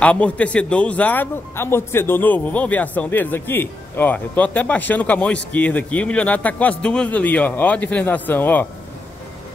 Amortecedor usado, amortecedor novo. Vamos ver a ação deles aqui? Ó, eu tô até baixando com a mão esquerda aqui. O milionário tá com as duas ali, ó. Ó a diferenciação, ó.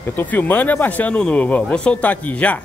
Eu tô filmando e abaixando o novo, ó. Vou soltar aqui já.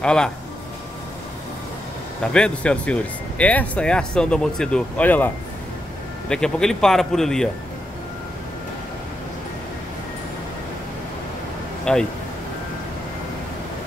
Olha lá. Tá vendo, senhoras e senhores? Essa é a ação do amortecedor. Olha lá. Daqui a pouco ele para por ali, ó. Aí.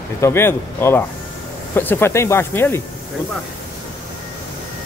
Vocês estão vendo? Olha lá. Você foi até embaixo com ele? Até embaixo.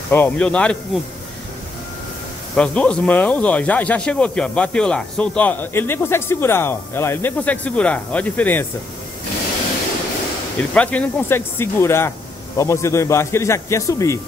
Ó, o milionário com, com as duas mãos, ó, já, já chegou aqui, ó, bateu lá, soltou, ó, ele nem consegue segurar, ó, olha lá, ele nem consegue segurar, ó a diferença. Ele praticamente não consegue segurar o amortecedor embaixo, que ele já quer subir.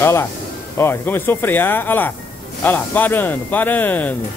Olha lá, ó, já começou a frear, olha lá, olha lá, parando, parando,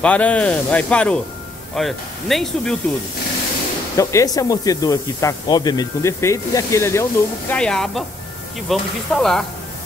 parando, aí parou, olha, nem subiu tudo. Então esse amortecedor aqui está obviamente com defeito e aquele ali é o novo Caiaba que vamos instalar,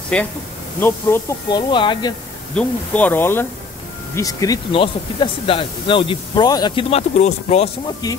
certo? No protocolo Águia de um Corolla descrito nosso aqui da cidade, não, de pro, aqui do Mato Grosso, próximo aqui.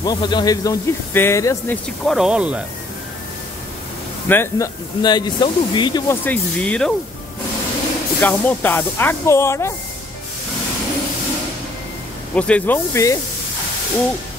Vamos fazer uma revisão de férias neste Corolla. Na, na, na edição do vídeo vocês viram o carro montado. Agora vocês vão ver o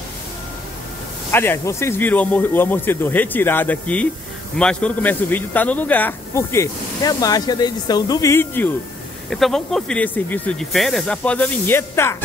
Aliás, vocês viram o amortecedor retirado aqui, mas quando começa o vídeo tá no lugar. Por quê? É a mágica da edição do vídeo. Então vamos conferir esse serviço de férias após a vinheta.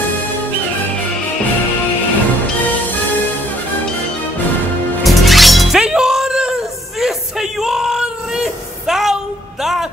Senhoras e senhores, saudações!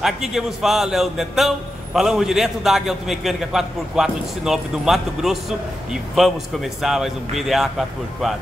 Aqui quem vos fala é o Netão Falamos direto da Águia Automecânica 4x4 de Sinop, do Mato Grosso e vamos começar mais um BDA 4x4.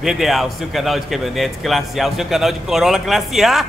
BDA, o seu canal de caminhonetes classe A, o seu canal de Corolla classe A.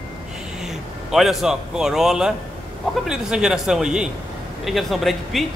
Olha só, Corolla. Qual é o apelido dessa geração aí, hein? Tem a geração Brad Pitt,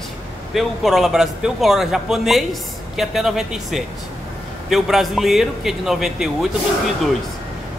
tem o Corolla brasileiro, tem o Corolla japonês, que é até 97. Tem o brasileiro, que é de 98 a 2002.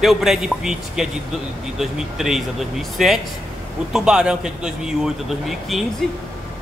Tem o Brad Pitt, que é de, de 2003 a 2007 o Tubarão, que é de 2008 a 2015,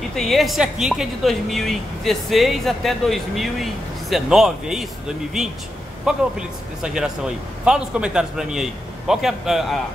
e tem esse aqui que é de 2016 até 2019, é isso? 2020? Qual é o apelido dessa geração aí? Fala nos comentários pra mim aí. Qual é a, a,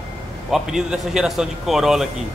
o apelido dessa geração de Corolla aqui?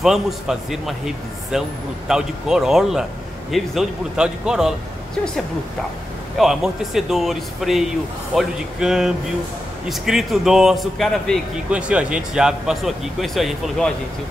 Vamos fazer uma revisão brutal de Corolla. Revisão de brutal de Corolla. Deixa eu ver se é brutal. É, ó, amortecedores, freio, óleo de câmbio, inscrito nosso, o cara veio aqui, conheceu a gente já, passou aqui, conheceu a gente, falou, ó, gente, eu,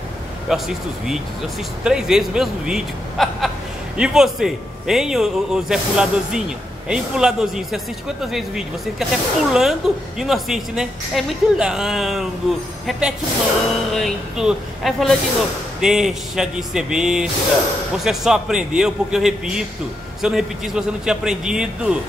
eu, assisto os vídeos, eu assisto três vezes o mesmo vídeo. e você, hein, o, o Zé Puladorzinho? Hein, puladorzinho, você assiste quantas vezes o vídeo? Você fica até pulando e não assiste, né? É muito longo, repete muito, aí fala de novo. Deixa de ser besta, você só aprendeu porque eu repito. Se eu não repetisse, você não tinha aprendido.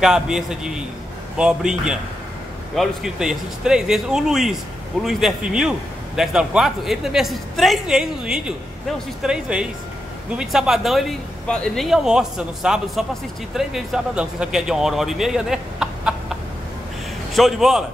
Cabeça de pobrinha. Olha o escrito aí, assiste três vezes. O Luiz, o Luiz da F1000, da SW4, ele também assiste três vezes os vídeos. Não, assiste três vezes. No vídeo de sabadão ele, ele nem almoça no sábado, só pra assistir três vezes de sabadão. Você sabe que é de uma hora, uma hora e meia, né? Show de bola!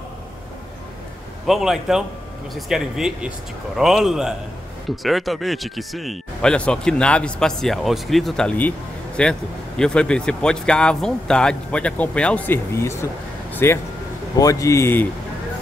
Vamos lá então, que vocês querem ver este Corolla. Certamente que sim. Olha só, que nave espacial. Ó, o escrito tá ali, certo? E eu falei pra ele, você pode ficar à vontade, pode acompanhar o serviço, certo? Pode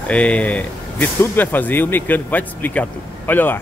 é, ver tudo que vai fazer, o mecânico vai te explicar tudo. Olha lá.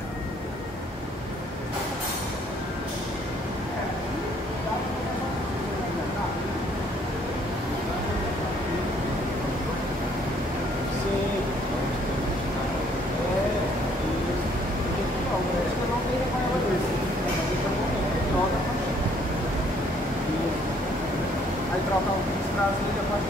Aí troca os traseiro, pode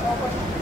só pode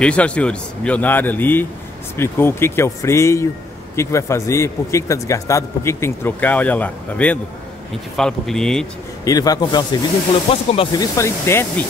E aí, senhoras e senhores, milionário ali explicou o que, que é o freio, o que, que vai fazer, por que está desgastado, por que, que tem que trocar, olha lá, tá vendo? A gente fala para o cliente, ele vai comprar um serviço, ele falou, eu posso comprar o um serviço? Eu falei, deve.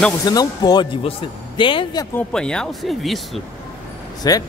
Não, você não pode, você deve acompanhar o serviço, certo?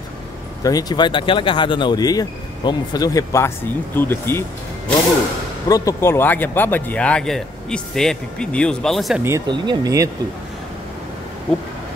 Então a gente vai dar aquela agarrada na orelha, vamos fazer um repasse em tudo aqui, vamos protocolo águia, baba de águia, step, pneus, balanceamento, alinhamento,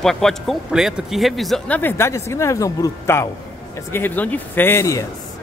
pacote completo aqui, revisão. Na verdade, essa aqui não é revisão brutal. Essa aqui é revisão de férias.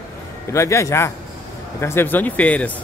Ele vai viajar. Então essa é revisão de férias.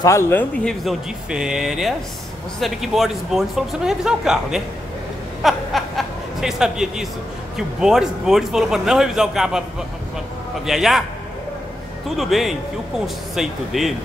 Falando em revisão de férias, você sabia que Boris Bones falou pra você não revisar o carro, né? Você sabia disso? Que o Boris Bones falou para não revisar o carro para viajar? Tudo bem que o conceito dele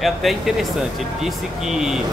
é até interessante. Ele disse que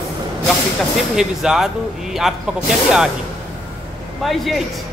o carro estar sempre revisado e apto para qualquer viagem. Mas, gente,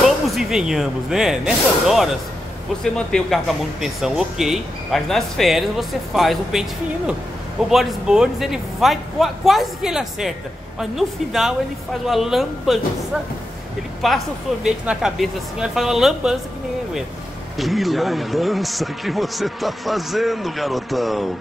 vamos e venhamos, né? Nessas horas, você mantém o carro com a manutenção ok, mas nas férias você faz o pente fino. O Boris Bones, ele vai, quase que ele acerta, mas no final ele faz uma lambança. Ele passa o sorvete na cabeça assim, ele faz uma lambança que ninguém aguenta. Que lambança que você tá fazendo, garotão.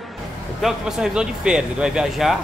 Então aqui vai ser uma revisão de férias. Ele vai viajar,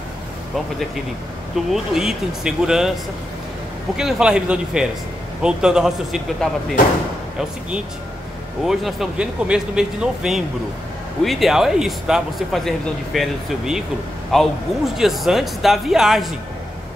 vamos fazer aquele tudo, item de segurança. Por que eu falar revisão de férias? Voltando ao raciocínio que eu estava tendo. É o seguinte, hoje nós estamos vendo o começo do mês de novembro. O ideal é isso, tá? Você fazer a revisão de férias do seu veículo alguns dias antes da viagem.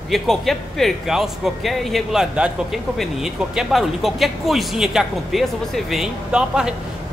Porque qualquer percalço, qualquer irregularidade, qualquer inconveniente, qualquer barulho, qualquer coisinha que aconteça, você vem, dá uma,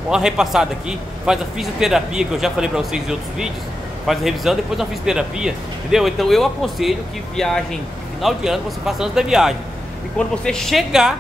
uma repassada aqui, faz a fisioterapia, que eu já falei para vocês em outros vídeos, faz a revisão, depois uma fisioterapia, entendeu? Então eu aconselho que viagem final de ano você faça antes da viagem. E quando você chegar,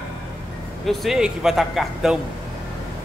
eu sei que vai estar cartão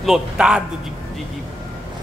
lotado de, de, de,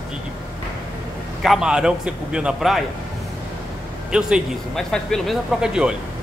de camarão que você comeu na praia. Eu sei disso, mas faz pelo menos a troca de óleo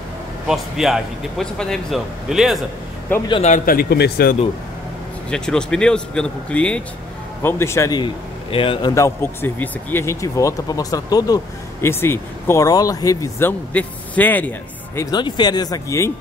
pós-viagem. Depois você faz a revisão, beleza? Então o milionário tá ali começando, já tirou os pneus, explicando pro cliente. Vamos deixar ele é, andar um pouco de serviço aqui e a gente volta para mostrar todo esse Corolla revisão de férias. Revisão de férias essa aqui, hein?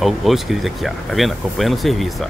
Olha o escrito aqui, ó. Tá vendo? Acompanhando o serviço, ó.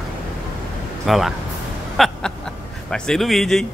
Olha lá. Vai sair no vídeo, hein?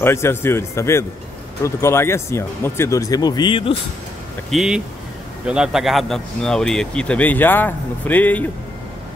Olha, senhoras e senhores, tá vendo? Protocolar é assim, ó. Amortecedores removidos. Aqui. Leonardo tá agarrado na, na orelha aqui também já, no freio.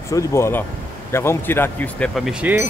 Show de bola, ó. Já vamos tirar aqui o step para mexer.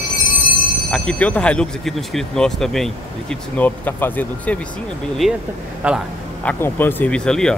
Aqui tem outra Hilux aqui do inscrito nosso também, aqui de Sinop, tá fazendo um servicinho, beleza. Olha lá, acompanha o serviço ali, ó.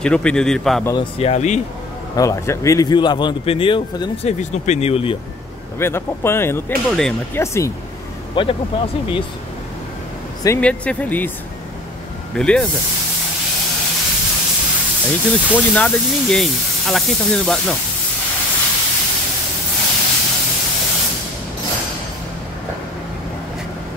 Tirou o pneu dele para balancear ali. Olha lá, já, ele viu lavando o pneu, fazendo um serviço no pneu ali, ó. Tá vendo? Acompanha, não tem problema. Aqui é assim, pode acompanhar o serviço sem medo de ser feliz. Beleza? A gente não esconde nada de ninguém. Ah lá, quem tá fazendo barulho? Não.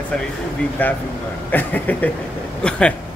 Essa vez eu vi, tá filmando.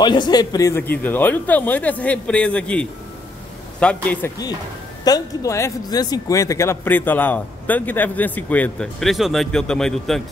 Olha essa represa aqui, olha o tamanho dessa represa aqui. Sabe o que é isso aqui? Tanque do F-250, aquela preta lá, ó. Tanque da F-250. Impressionante ter o tamanho do tanque.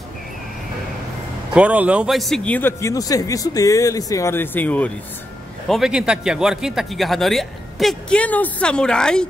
Corolão vai seguindo aqui no serviço dele, senhoras e senhores. Vamos ver quem tá aqui agora. Quem tá aqui agarrado na? Pequeno Samurai.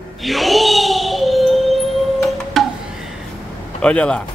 Olha lá.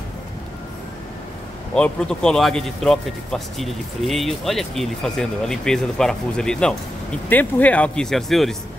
Olha o protocolo águia de troca de pastilha de freio. Olha aqui ele fazendo a limpeza do parafuso ali. Não, em tempo real aqui, senhoras e senhores.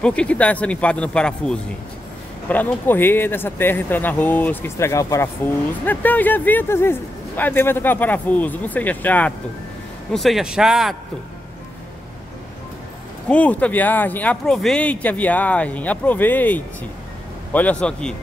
Por que que dá essa limpada no parafuso, gente? Pra não correr dessa terra entrar na rosca, estragar o parafuso. Netão, já vi outras vezes. Vai vai tocar o parafuso. Não seja chato. Não seja chato. Curta a viagem. Aproveite a viagem. Aproveite. Olha só aqui.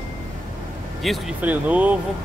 Disco de freio novo.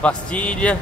Pastilha.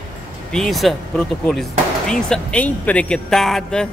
Pinça protocolizada. Pinça emprequetada.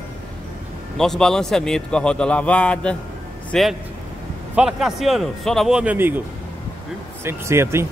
Nosso balanceamento com a roda lavada certo? Fala Cassiano, só na boa meu amigo? 100% hein?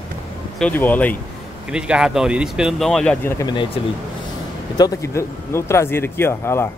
Seu de bola aí. Cliente garradão ali, esperando dar uma olhadinha na caminhonete ali. Então tá aqui no traseiro aqui ó, olha lá.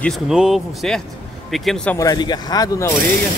Disco novo, certo? Pequeno samurai ali agarrado na orelha.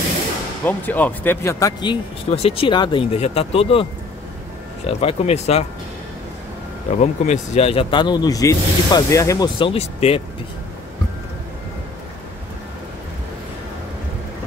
Vamos, ó, o step já tá aqui Acho que vai ser tirado ainda, já tá todo Já vai começar. Já vamos começar, já, já tá no, no jeito de fazer a remoção do step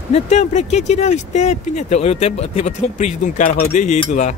Netão, pra que tirar o step, Netão? Eu até, até um print de um cara falando de jeito lá.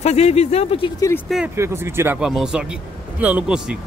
Fazer revisão, pra que, que tira o step? Eu consigo tirar com a mão, só que. Não, não consigo.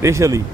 Deixa ali.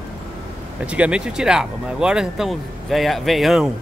Antigamente eu tirava, mas agora já estamos veião.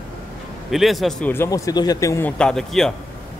Beleza, senhoras e senhores? O amortecedor já tem um montado aqui, ó.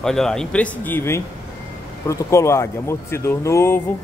Olha lá, imprescindível, hein? Protocolo Águia, amortecedor novo.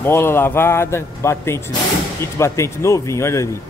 Mola lavada, batente, kit batente novinho, olha ali.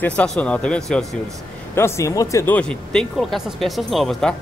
Sensacional, tá vendo, senhoras e senhores? Então assim, amortecedor, gente, tem que colocar essas peças novas, tá?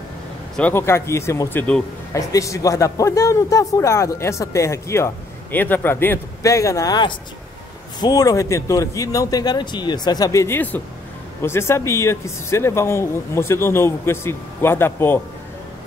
Você vai colocar aqui esse amortecedor, aí você deixa de guardar, pô, não, não tá furado. Essa terra aqui, ó, entra pra dentro, pega na haste, fura o retentor aqui, não tem garantia. Você vai saber disso? Você sabia que se você levar um, um amortecedor novo com esse guarda-pó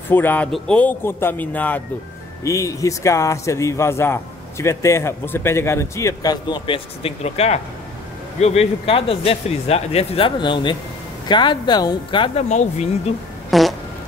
furado ou contaminado e riscar a haste ali e vazar, tiver terra, você perde a garantia por causa de uma peça que você tem que trocar. Eu vejo cada Zé Frisada, Zé Frisada não, né? Cada um, cada mal vindo,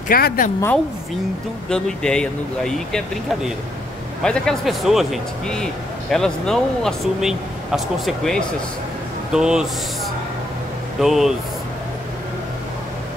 cada mal vindo dando ideia no, aí que é brincadeira. Mas aquelas pessoas, gente, que elas não assumem as consequências dos dos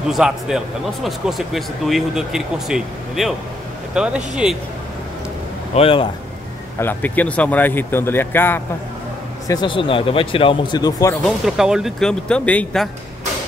dos atos dela. Elas não assumem as consequências do erro daquele conselho, entendeu? Então é desse jeito. Olha lá. Olha lá, pequeno samurai ajeitando ali a capa. Sensacional. Então vai tirar o amortecedor fora. Vamos trocar o óleo de câmbio também, tá?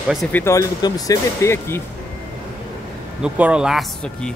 Vai ser feito o óleo do câmbio CVT aqui. No corolaço aqui.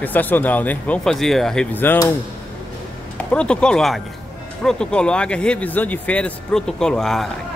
Sensacional, né? Vamos fazer a revisão. Protocolo Águia. Protocolo Águia, revisão de férias, protocolo Águia.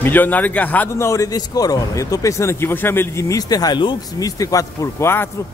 Milionário agarrado na orelha desse Corolla. Eu tô pensando aqui, vou chamar ele de Mr. Hilux, Mr. 4x4,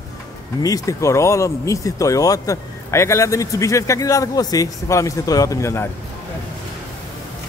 Mr. Corolla, Mr. Toyota. Aí a galera da Mitsubishi vai ficar grilada com você, se falar Mr. Toyota milionário.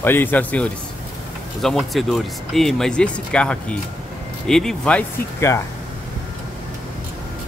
Olha aí, senhoras e senhores. Os amortecedores. Ei, mas esse carro aqui, ele vai ficar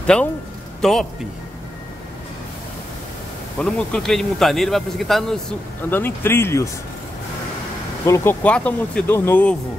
tão top. Quando o cliente montar nele, vai parecer que tá andando em trilhos. Colocou quatro amortecedor novo.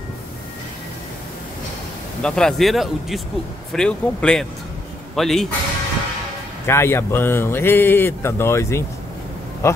Na traseira, o disco freio completo. Olha aí. Caiabão. Eita, nós, hein? Ó.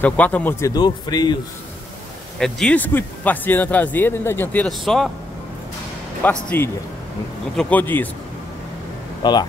Então, quatro amortecedor, freios. É disco e pastilha na traseira e na dianteira só pastilha. Não trocou disco. Olha lá.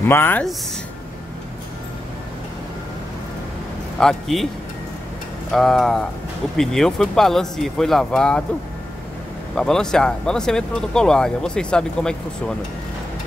Mas aqui a, o pneu foi balance, foi lavado para balancear. Balanceamento protocolo águia. Vocês sabem como é que funciona.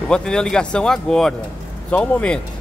Eu vou atender a ligação agora. Só um momento.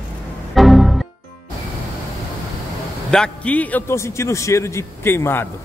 Daqui eu tô sentindo o cheiro de queimado.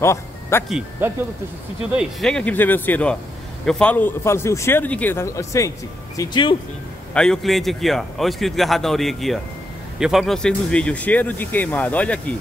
Ó, daqui. Daqui eu tô sentindo aí. Chega aqui pra você ver o cheiro, ó. Eu falo, eu falo assim, o cheiro de queimado. Sente. Sentiu? Sim. Aí o cliente aqui, ó. Olha o escrito agarrado na orelha aqui, ó. Eu falo pra vocês nos vídeos, cheiro de queimado. Olha aqui.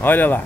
Olha lá.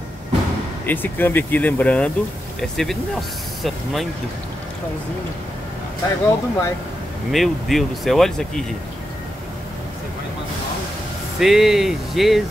Esse câmbio aqui, lembrando, é CV. Nossa, mãe do. Tá igual ao do Mike. Meu Deus do céu, olha isso aqui, gente. Se Jesus.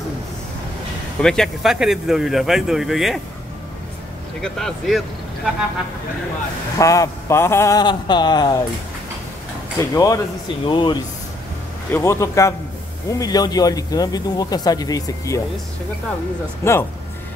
Como é que é? Faz carinha de novo, Juliano. Faz de novo, como é que é? Chega tá azedo. Rapaz! Senhoras e senhores, eu vou trocar um milhão de óleo de câmbio e não vou cansar de ver isso aqui, ó. Esse chega tá liso as Não,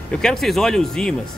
eu quero que vocês olhem os ímãs.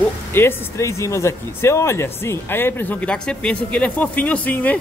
O- esses três ímãs aqui. Você olha assim, aí a impressão que dá é que você pensa que ele é fofinho assim, né?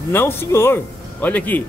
Não, senhor. Olha aqui.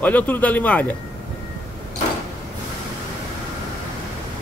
Olha a altura da limalha.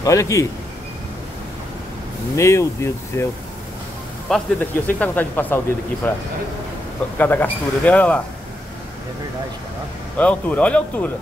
Olha aqui. Meu Deus do céu. Passa o dedo aqui. Eu sei que tá com vontade de passar o dedo aqui pra, por causa da gastura, né? Olha lá. É verdade, cara. Olha a altura. Olha a altura.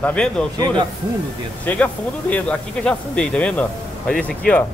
Tá vendo a altura? Chega fundo o dedo. Chega fundo o dedo. Aqui que eu já afundei, tá vendo? Mas esse aqui, ó.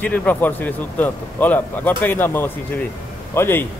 Tira ele pra fora pra você ver se o tanto. Olha, agora pega ele na mão assim pra você ver. Olha aí.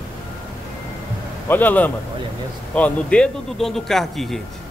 Olha a lama. Olha mesmo. Ó, no dedo do dono do carro aqui, gente.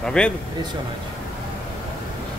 Tá vendo? Impressionante.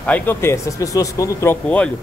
Aí que acontece, as pessoas quando trocam o óleo,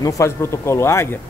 não faz o protocolo águia,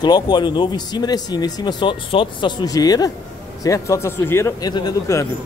coloca o óleo novo em cima desse em cima sol- solta essa sujeira, certo? Solta essa sujeira, entra dentro do câmbio.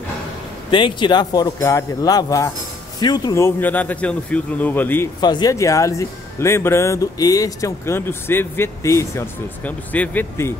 Tem que tirar fora o cárter, lavar, filtro novo, o milionário tá tirando filtro novo ali, fazer a diálise, lembrando, este é um câmbio CVT, senhoras e senhores, câmbio CVT,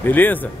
beleza?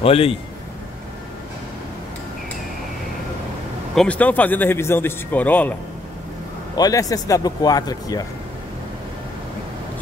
Olha aí. Como estamos fazendo a revisão deste Corolla, olha essa SW4 aqui, ó.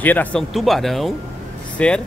Geração tubarão, certo?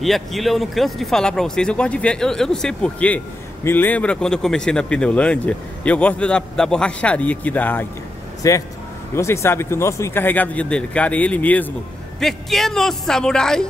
E aquilo eu não canso de falar pra vocês, eu gosto de ver, eu, eu não sei porquê, me lembra quando eu comecei na Pneulândia, eu gosto da, da borracharia aqui da Águia, certo? E vocês sabem que o nosso encarregado de undercar é ele mesmo, Pequeno Samurai.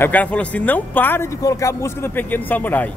Aí o cara falou assim, não para de colocar a música do Pequeno Samurai.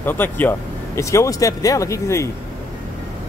Então tá aqui, ó. Esse aqui é o step dela? O que que é isso aí?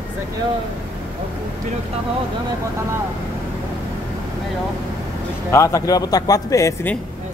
Isso aqui é o, é o pneu que tava rodando, vai botar na melhor. Ah, tá querendo botar 4BF, né? É.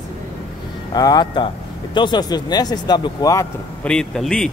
Ah, tá. Então, senhoras e senhores, nessa SW4 preta ali,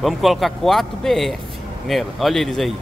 vamos colocar 4BF nela. Olha eles aí.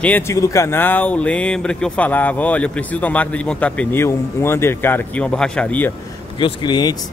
Quem é antigo do canal lembra que eu falava, olha, eu preciso de uma máquina de montar pneu, um, um undercar aqui, uma borracharia, porque os clientes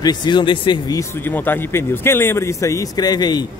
precisam desse serviço de montagem de pneus. Quem lembra disso aí, escreve aí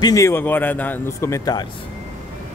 pneu agora na- nos comentários.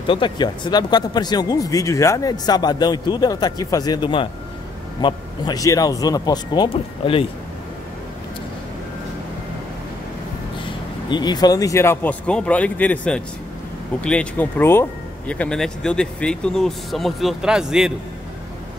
Então tá aqui, ó. CW4 apareceu em alguns vídeos já, né? De sabadão e tudo. Ela tá aqui fazendo uma, uma, uma geralzona pós-compra. Olha aí. E, e falando em geral pós-compra, olha que interessante. O cliente comprou e a caminhonete deu defeito nos amortecedores traseiros.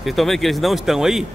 Vocês estão vendo que eles não estão aí?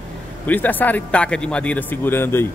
Por isso essa aritaca de madeira segurando aí.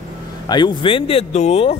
Aí o vendedor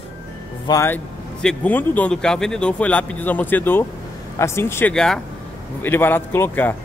vai, segundo o dono do carro, o vendedor foi lá pedir amortecedor. Assim que chegar, ele vai lá colocar.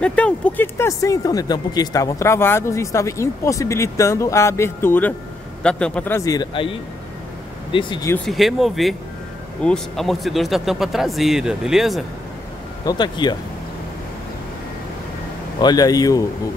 Netão, por que que tá sem então, Netão? Porque estavam travados e estava impossibilitando a abertura da tampa traseira. Aí decidiu-se remover os amortecedores da tampa traseira, beleza? Então tá aqui, ó. Olha aí o, o,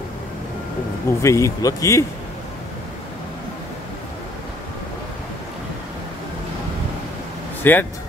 o- o veículo aqui. Certo?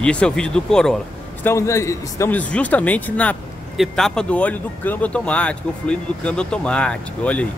E esse é o vídeo do Corolla. Estamos, na- estamos justamente na etapa do óleo do câmbio automático, o fluido do câmbio automático. Olha aí.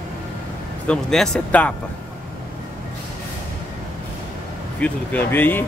Estamos nessa etapa. Filtro do câmbio aí.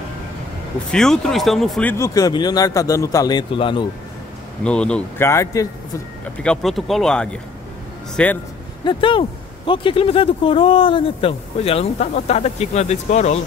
O filtro, estamos no fluido do câmbio. O Leonardo tá dando talento lá no, no, no cárter, aplicar o protocolo Águia. Certo? Netão, qual que é a quilometragem do Corolla, Netão? Pois é, ela não tá anotada aqui que nós desse Corolla.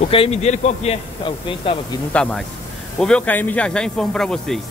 O KM dele qual que é? Ah, o cliente tava aqui, não tá mais. Vou ver o KM já já informo pra vocês.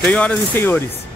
Senhoras e senhores,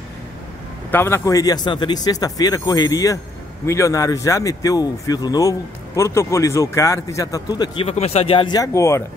tava na correria santa ali, sexta-feira, correria. O milionário já meteu o filtro novo, protocolizou o cárter, já tá tudo aqui, vai começar a diálise agora.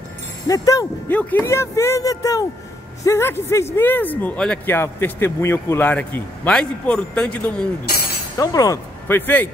Netão, eu queria ver, Netão. Será que fez mesmo? Olha aqui a testemunha ocular aqui, mais importante do mundo. Então pronto, foi feito?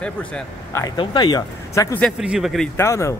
100%. Ah, então tá aí, ó. Será que o Zé Friginho vai acreditar ou não?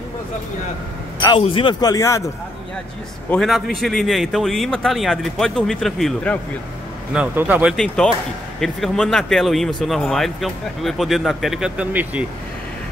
Rimas alinhado. Ah, o Zima ficou alinhado? Alinhadíssimo. O Renato Michelini aí, então o Lima tá alinhado, ele pode dormir tranquilo. Tranquilo. Não, então tá bom, ele tem toque, ele fica arrumando na tela o imã, se eu não arrumar, ele fica podendo na tela e fica tentando mexer.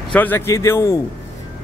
Senhores, aqui deu um.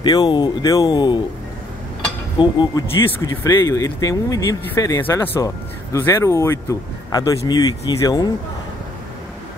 Deu. Deu. O, o- o disco de freio, ele tem um milímetro de diferença, olha só. Do 08 a 2015 é um.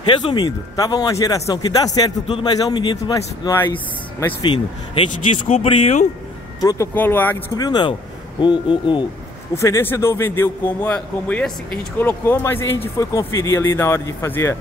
Resumindo, tava uma geração que dá certo tudo, mas é um milímetro mais, mais, mais fino. A gente descobriu, protocolo AG descobriu não. O, o, o, o fornecedor vendeu como, como esse, a gente colocou, mas a gente foi conferir ali na hora de fazer.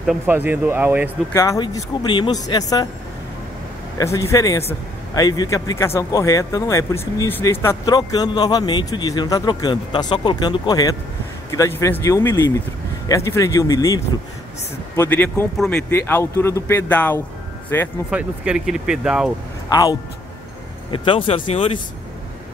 Estamos fazendo a OS do carro e descobrimos essa, essa diferença. Aí viu que a aplicação correta não é. Por isso que o menino chinês está trocando novamente o disco. Ele não está trocando, está só colocando o correto, que dá diferença de 1 milímetro. Essa diferença de 1 milímetro s- poderia comprometer a altura do pedal, certo? Não, não ficaria aquele pedal alto. Então, senhoras e senhores,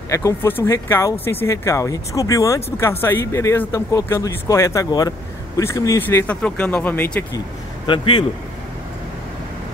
é como se fosse um recal sem ser recal. A gente descobriu antes do carro sair, beleza, estamos colocando o disco correto agora. Por isso que o menino chinês está trocando novamente aqui. Tranquilo?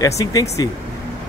É assim que tem que ser.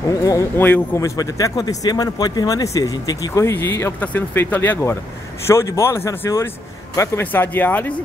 Um, um- um erro como esse pode até acontecer, mas não pode permanecer. A gente tem que corrigir, é o que está sendo feito ali agora. Show de bola, senhoras e senhores. Vai começar a diálise.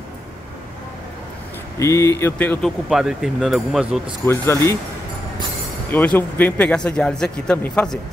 E eu, tô ocupado terminando algumas outras coisas ali. E hoje eu venho pegar essa diálise aqui também fazendo.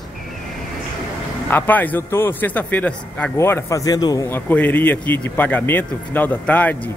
Rapaz, eu tô sexta-feira agora fazendo uma correria aqui de pagamento, final da tarde,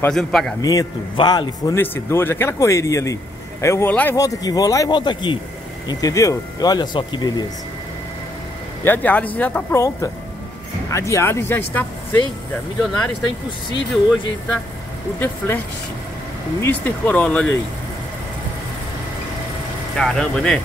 fazendo pagamento, vale, fornecedores, aquela correria ali. Aí eu vou lá e volto aqui, vou lá e volto aqui. Entendeu? E olha só que beleza. E a diálise já tá pronta. A diálise já está feita. Milionário está impossível hoje. Ele tá o The Flash. O Mr. Corolla, olha aí. Caramba, né?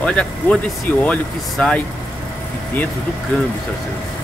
Olha a cor desse óleo que sai de dentro do câmbio, e senhores.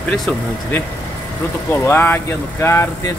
Impressionante, né? Protocolo Águia no cárter.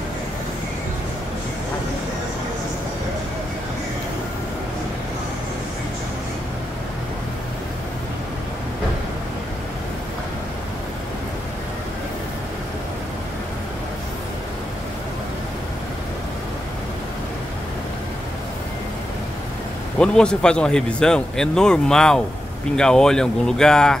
Quando você faz uma revisão, é normal pingar óleo em algum lugar,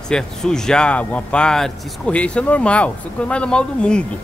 certo? Sujar alguma parte, escorrer, isso é normal, isso é a coisa mais normal do mundo.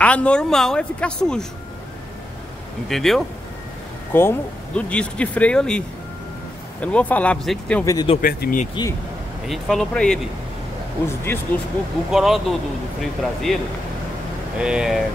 Anormal é ficar sujo, entendeu? Como do disco de freio ali. Eu não vou falar pra você que tem um vendedor perto de mim aqui, a gente falou pra ele, os discos, o, o Corolla do, do, do freio traseiro, é,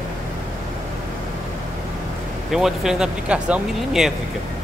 tem uma diferença na aplicação milimétrica.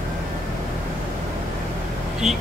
E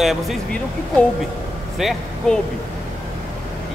é, vocês viram que coube, certo? Coube.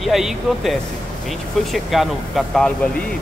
E aí o que acontece? A gente foi checar no catálogo ali,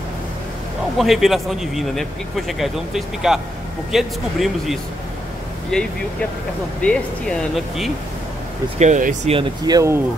alguma revelação divina, né? Por que, que foi checar? Então não sei explicar por que descobrimos isso. E aí viu que a aplicação deste ano aqui, esse, é, esse ano aqui é o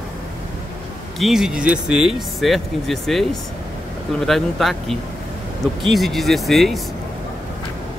1516, certo? 1516, a quilometragem não está aqui. No 1516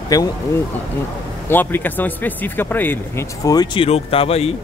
tem um, um, um, uma aplicação específica para ele. A gente foi, tirou o que estava aí,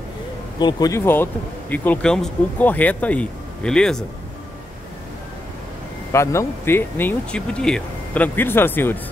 colocou de volta e colocamos o correto aí, beleza? Para não ter nenhum tipo de erro. Tranquilo, senhoras e senhores?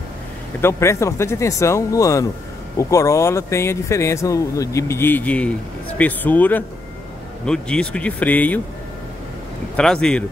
Então presta bastante atenção no ano. O Corolla tem a diferença no, no de, de, de espessura no disco de freio traseiro.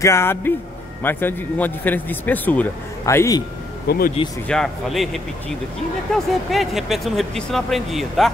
Cabe, mas tem uma diferença de espessura. Aí como eu disse já, falei repetindo aqui, até você repete, repete, se não repetir, você não aprendia, tá?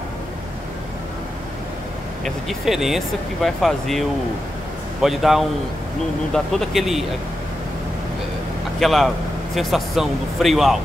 Essa diferença que vai fazer o. Pode dar um. Não, não dá todo aquele. É, aquela sensação do freio alto.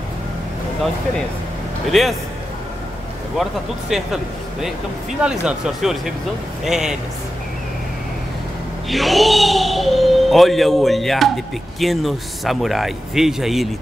Vai dar uma diferença. Beleza? Agora tá tudo certo ali. Estamos finalizando, senhoras e senhores, revisão de férias. Olha o olhar de pequeno samurai. Veja ele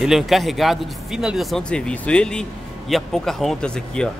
ele é o encarregado de finalização de serviço. Ele e a Pocahontas aqui, ó.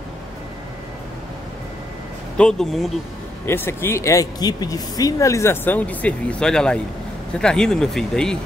Todo mundo. Esse aqui é a equipe de finalização de serviço. Olha lá ele. Você tá rindo, meu filho, daí?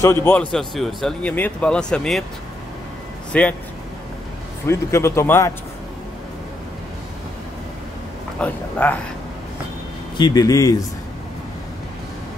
Show de bola, senhoras e senhores. Alinhamento, balanceamento. Certo? Fluido câmbio automático. Olha lá. Que beleza.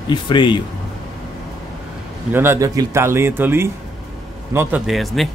E freio. Milionário deu aquele talento ali. Nota 10, né?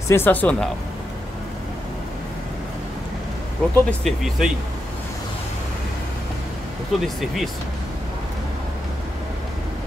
Sensacional. Gostou desse serviço aí? Gostou desse serviço?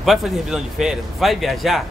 Vai fazer revisão de férias? Vai viajar?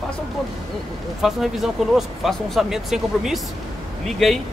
Faça, um, um, faça uma revisão conosco. Faça um orçamento sem compromisso. Liga aí.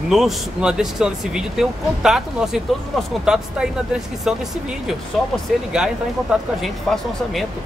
Nos, na descrição desse vídeo tem o um contato nosso e todos os nossos contatos está aí na descrição desse vídeo. Só você ligar e entrar em contato com a gente, faça um orçamento.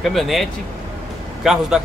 Caminhonete, carros da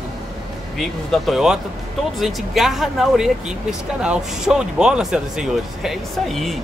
veículos da Toyota, todos a gente garra na orelha aqui nesse canal. Show de bola, senhoras e senhores. É isso aí.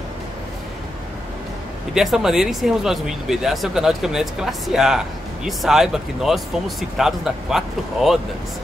E dessa maneira encerramos mais um vídeo do BDA, seu canal de caminhonetes classe A. E saiba que nós fomos citados na quatro rodas,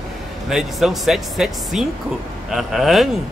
na edição 775. Aham.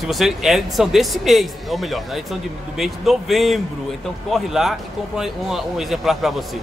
Se você é a edição desse mês, ou melhor, na edição de, do mês de novembro, então corre lá e compra um, um exemplar para você.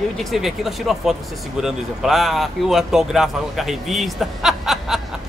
E o dia que você vem aqui, nós tiramos uma foto você segurando o exemplar, e o autografa com a revista.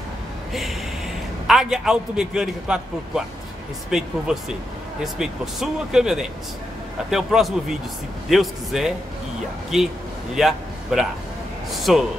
Águia Automecânica 4x4. Respeito por você, respeito por sua caminhonete. Até o próximo vídeo, se Deus quiser, e aquele abraço.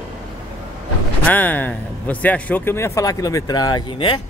Ah, você achou que eu não ia falar quilometragem, né?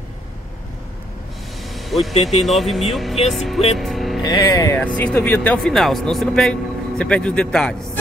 89.550. É, assista o vídeo até o final, senão você não perde, você perde os detalhes.